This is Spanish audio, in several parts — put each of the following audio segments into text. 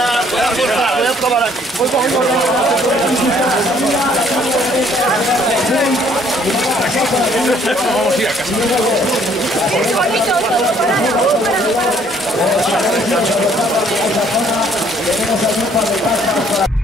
a, voy a, a aquí. Es bonito todo, parado, parado, parado.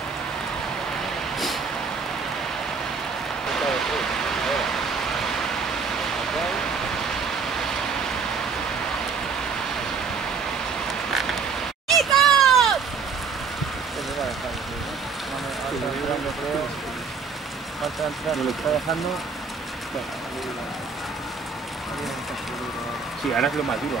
Sí, ahora es lo más duro. ¿eh?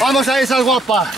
Vamos a esas guapas.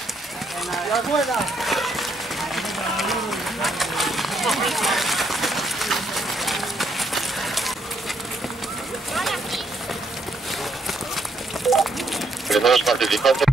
Primeros participantes.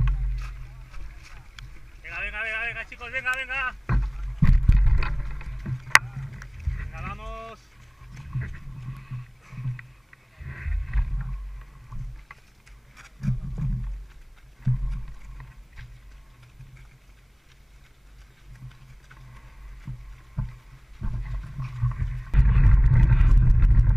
Venga, venga, venga, venga, chicos, venga. Venga,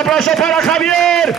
aplauso para Javier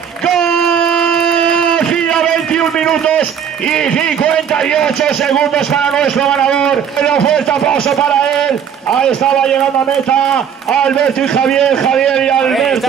García, 21 minutos y 58 segundos para nuestro ganador. Un fuerte aplauso para él. Ahí estaba llegando a meta Alberto y Javier, Javier y Alberto.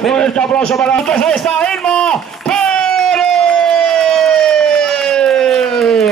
Fuerte aplauso para Entonces ahí está Irma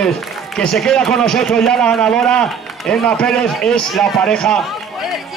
Pérez, que se queda con nosotros ya la ganadora. Irma Pérez es la pareja.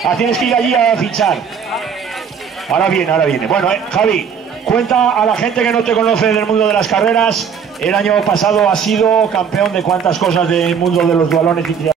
La tienes que ir allí a fichar. Ahora viene, ahora viene. Bueno, eh, Javi, cuenta a la gente que no te conoce del mundo de las carreras. El año pasado has sido campeón de cuántas cosas del mundo de los balones y